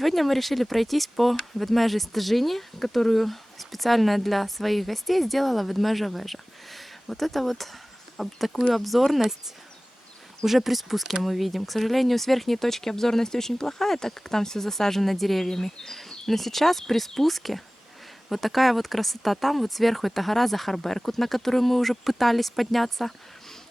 Сегодня мы решили пройтись по ведмежьей стежине, которую специально для своих гостей сделала ведмежа вежа. Вот это вот такую обзорность уже при спуске мы видим. К сожалению, с верхней точки обзорность очень плохая, так как там все засажено деревьями. Но сейчас при спуске вот такая вот красота. Там вот сверху это гора Захарберкут, на которую мы уже пытались подняться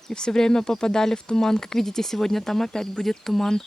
и все время попадали в туман. Как видите, сегодня там опять будет туман.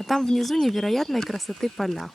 А там внизу невероятной красоты поля.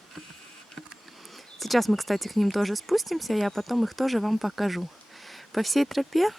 Сейчас мы, кстати, к ним тоже спустимся, я потом их тоже вам покажу. По всей тропе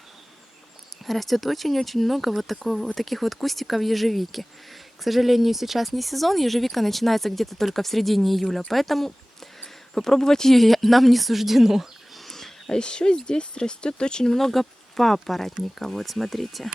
растет очень-очень много вот, такого, вот таких вот кустиков ежевики. К сожалению, сейчас не сезон, ежевика начинается где-то только в середине июля, поэтому попробовать ее нам не суждено. А еще здесь растет очень много папоротника. Вот смотрите.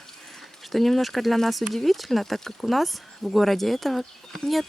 Что немножко для нас удивительно, так как у нас в городе этого нет.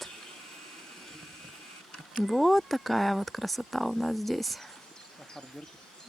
Вот такая вот красота у нас здесь.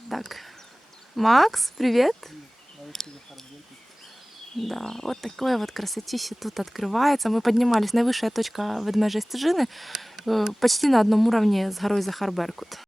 Так. Макс, привет. Да, вот такое вот красотище тут открывается. Мы поднимались, наивысшая точка Ведмежьей стежины, э, почти на одном уровне с горой Захарберкут.